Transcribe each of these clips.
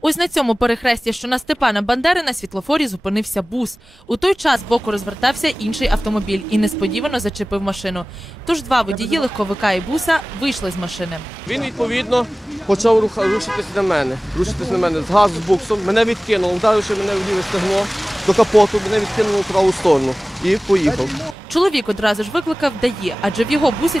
Ось на цьому перехресті, що на Степана Бандери, на світлофорі зупинився бус. У той час боку розвертався інший автомобіль і несподівано зачепив машину. Тож два водії легковика і буса вийшли з машини. Він відповідно почав рушитись на мене. Рушитись на мене з газу з буксом. Мене відкинуло, вдаривши мене в ліве стегно до капоту, мене відкинуло в праву сторону і поїхав. Чоловік одразу ж викликав ДАІ, адже в його бусі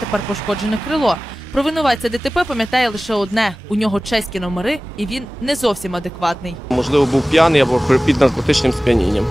тепер пошкоджене крило. Про винуватця ДТП пам'ятає лише одне: у нього чеські номери, і він не зовсім адекватний. Можливо, був п'яний або під наркотичним сп'янінням.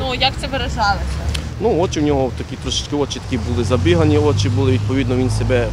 Ну як це виражалося? Ну, очі в нього такі трошечки очі такі були забігані, очі були, відповідно, він себе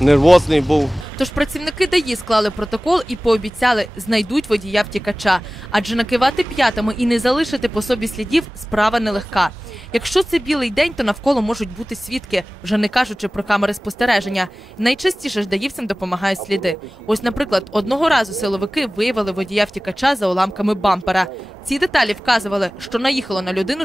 нервозний був. Тож працівники ДАІ склали протокол і пообіцяли знайдуть водія втікача. Адже накивати п'ятами і не залишити по собі слідів справа нелегка. Якщо це білий день, то навколо можуть бути свідки, вже не кажучи про камери спостереження. Найчастіше ж даївцям допомагають сліди. Ось, наприклад, одного разу силовики виявили водія втікача за уламками бампера. Ці деталі вказували, що наїхало на людину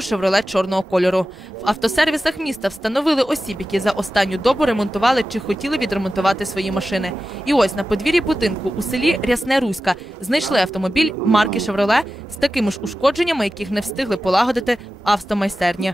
шевроле чорного кольору. В автосервісах міста встановили осіб, які за останню добу ремонтували чи хотіли відремонтувати свої машини. І ось на подвір'ї будинку у селі Рясне Руська знайшли автомобіль марки Шевроле з такими ж ушкодженнями, яких не встигли полагодити автомайстерні.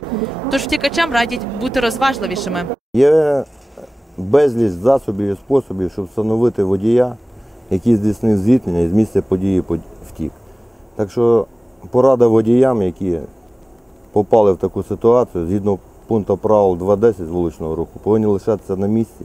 Тож втікачам радять бути розважливішими. Є безліч засобів і способів, щоб встановити водія, який здійснив зіткнення і з місця події втік. Так що порада водіям, які попали в таку ситуацію, згідно пункту правил 2.10 з вуличного руху, повинні лишатися на місці,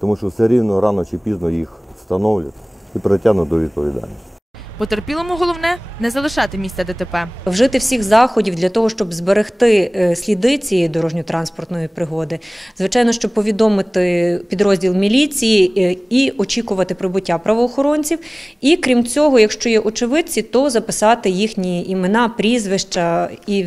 тому що все рівно рано чи пізно їх встановлять і притягнуть до відповідальності. Потерпілому головне не залишати місця ДТП. Вжити всіх заходів для того, щоб зберегти е, сліди цієї дорожньо-транспортної пригоди. Звичайно, щоб повідомити підрозділ міліції е, і очікувати прибуття правоохоронців. І крім цього, якщо є очевидці, то записати їхні імена, прізвища і,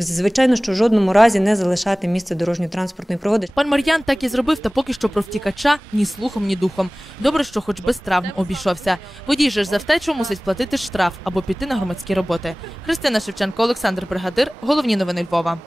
звичайно, що в жодному разі не залишати місце дорожньо-транспортної пригоди. Пан Мар'ян так і зробив, та поки що про втікача ні слухом, ні духом. Добре, що хоч без травм обійшовся. Водій же ж за втечу мусить платити штраф або піти на громадські роботи. Христина Шевченко, Олександр Бригадир. Головні новини Львова.